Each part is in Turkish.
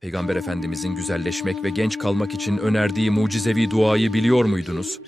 Peygamber Efendimizin güzelleşmek ve genç kalmak için önerdiği mucizevi duayı biliyor muydunuz?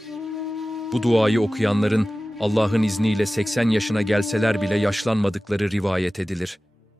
Bu duayı okuyanların Allah'ın izniyle 80 yaşına gelseler bile yaşlanmadıkları rivayet edilir.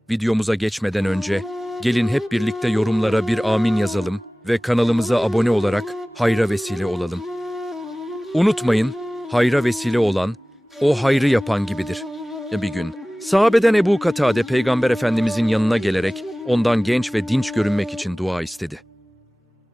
Videomuza geçmeden önce gelin hep birlikte yorumlara bir amin yazalım ve kanalımıza abone olarak hayra vesile olalım. Unutmayın, hayra vesile olan, o hayrı yapan gibidir. Bir gün, sahabeden Ebu Katade Peygamber Efendimizin yanına gelerek ondan genç ve dinç görünmek için dua istedi.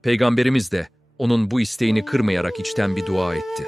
Peygamberimiz de onun bu isteğini kırmayarak içten bir dua etti.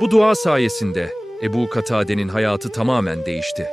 Bu dua sayesinde Ebu Katade'nin hayatı tamamen değişti.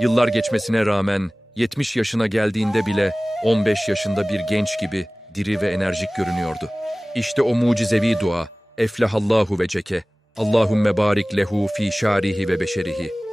Yıllar geçmesine rağmen 70 yaşına geldiğinde bile 15 yaşında bir genç gibi diri ve enerjik görünüyordu. İşte o mucizevi dua, Eflehallahu ve ceke, Allahümme barik lehu fi şarihi ve beşerihi.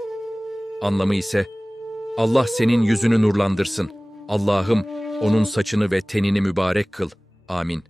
Anlamı ise, Allah senin yüzünü nurlandırsın. Allah'ım onun saçını ve tenini mübarek kıl. Amin.